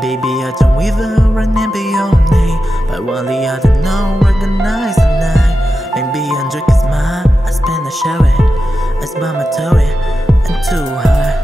Baby, I don't even remember your name, night But Wally, I don't know, recognize the night. Maybe I'm drinking smile, I spend a shower I spend my toy, and too high.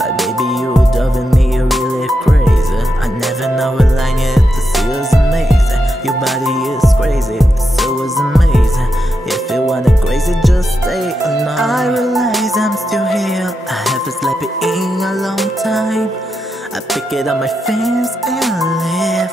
My baby, you loving me, you really crazy. I never know a line yet, this feels amazing. Your body is crazy, this was amazing. If you wanna crazy, just stay alone I realize I'm still here. I haven't slept in a long time. I pick it up my fans and live.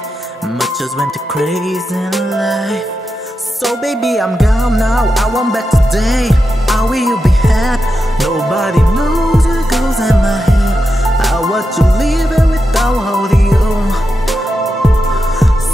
Much just went too crazy in life. So baby, I'm gone now. I want back today. I will be happy. Nobody knows what goes in my head. I want to leave it without holding you.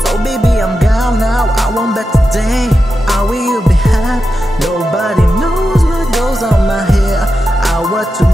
So baby, I'm gone now. I want back today. I will be happy. Nobody knows what goes on my head. I want to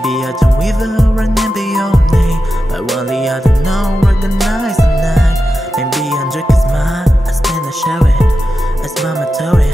Baby, I don't with her remember your name. But only I don't know, recognize the night. Maybe Andre is mine, I spend a shower It's mandatory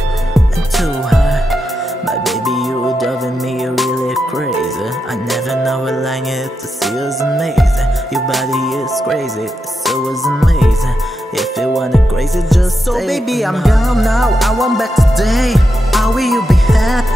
and too hard My baby, you driving me really crazy. I never know a line it, the sea is amazing. Your body is crazy, so is amazing. If you want it crazy, just So baby, I'm gone now, I want back today. I will you be happy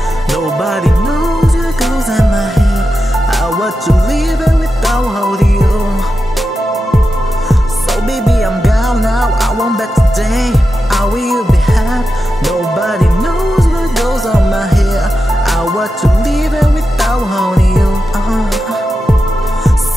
Want to leave it without holding you uh -huh.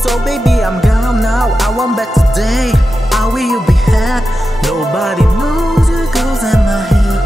So baby, I'm gone now, I want back today. I will you be happy Nobody knows what goes in my head.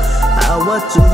I want to